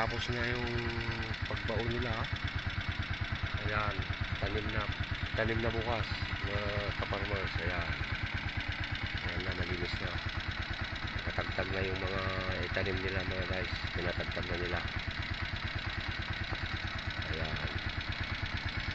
Tapos na yung pagbaon nila. Ayan, tanim na tanim na bukas na kaparmers. Ayan. Ayan na, malinis na. Nakatagtag na yung mga itanim nila mga guys. Pinatagtag na nila. Ayan.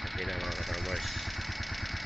Okay na mga kaparmers.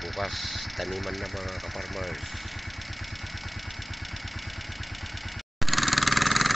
Bukas, taniman na mga kaparmers.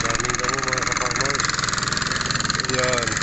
Daming damo mga kaparmers. Ayan.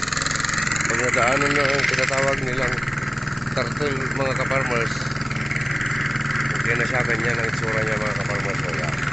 Pag nadaanan na ang tinatawag nilang turtle mga kaparmers. Okay na siya, ganyan ang itsura niya mga kaparmers. Ayan. Ayan.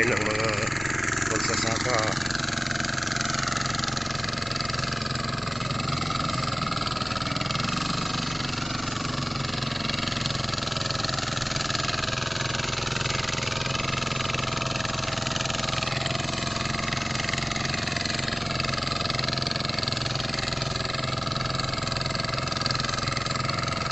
Buhay ng mga magsasaka.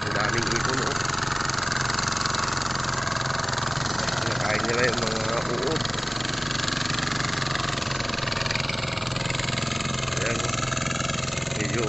Ang daming ipon oh. Nila yung mga uod. Ayan. Medyo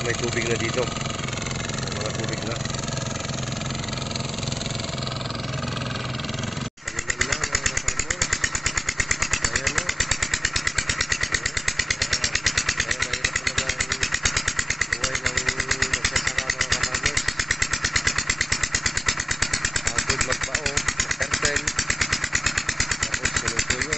may tubig na dito.